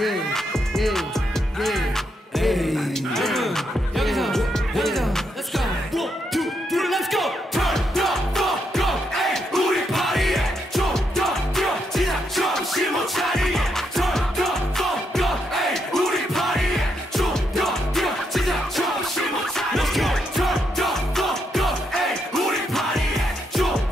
예, 예, 예. 에이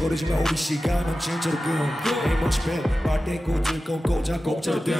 거리지 마 우리 시간은 진짜로 금. 이모집에 빨대 꽂을 건 꽂아 공짜로 등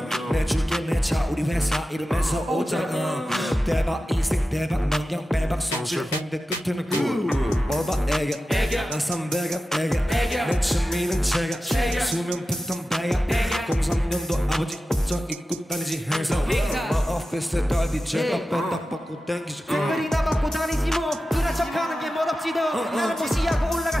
내줄게 내차 우리 회사 이름에서 오잖아 대박 인생 대박 명령 빼박 성질 홍대 끝에는 꿀뭘봐 애가 난 선배가 애가 내 취미는 제가 수면 패턴 배가 03년도 아버지 옷장 입고 다니지 행사. 뭐 오피스에 달디 제가 빼딱 받고 땡기지 어. 그리나 맞고 다니지 뭐 그런 척하는 게 멋없지도. 나를 무시하고 올라가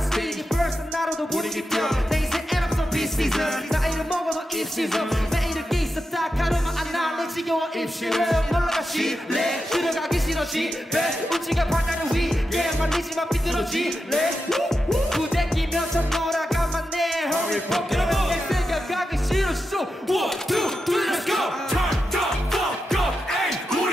스테이지 first 나로도 분위기 펴내 인생 end up peace season. 나이를 먹어도 입시점 내 이렇게 있어 딱 하루만 안 날래. 지겨워 입시름 놀러가 실래 들어가기 싫어. 집에. 우치가 바다를 위에. 말리지만 비뚤어질래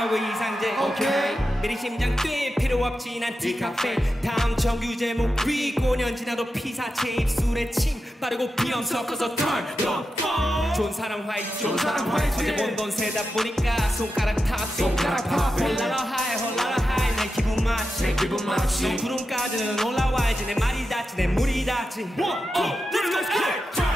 손머리 위로 하고 이상제. 오케이. 미리 심장 뛰 필요 없지 난 디카페. 다음 정규 제 목 위 5년 지나도 피사체 입술에 침 빠르고 비염 섞어서 turn the phone 좋은 사람 화이팅. 좋은 사람 화이팅. 어제 번돈 세다 보니까 손가락 탑 손가락 팝. 홀라라 하이 홀라라 하이 내 기분 맞지? 내 기분 맞지. 넌 구름까지는 올라와야지 내 말이 닿지 내 물이 닿지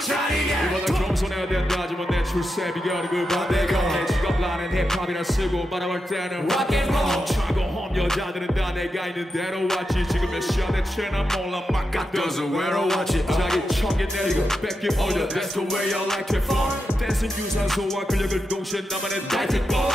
이보다 겸손해야 된다 하지만 내 출세 비결이 그 반대가 내 직업 나는 힙합이라 쓰고 말아볼 때는 Rock and roll. 차고홈 여자들은 다 내가 있는 대로 왔지. 지금 몇 대체 난 몰라. 막 갖다서 외로웠지 자기 척이 내리고 뺏기 올려. That's the way I like it. For 댄스는 유산소와 근력을 동시에 나만의 다이트 법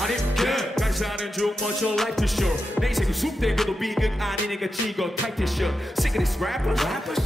아니 그 what's your life to show 내 인생이 숙대고도 비극 아니니까 찍어 타이트션 Sickness rapper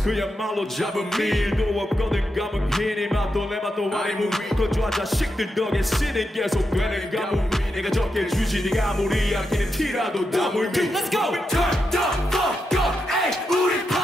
그야말로 잡은 밀도 없거든 감은 힘이 맛도 내 맛도 아니무 거주한 자식들 덕에 신이 계속되는 가뭄 내가 적게 주지 네가 아무리 아끼는 티라도 다물미 Let's go! Turn the fuck up! 에이 우리 파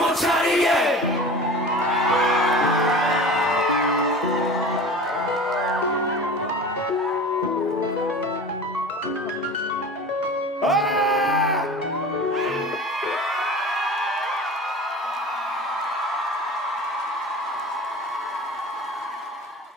one more.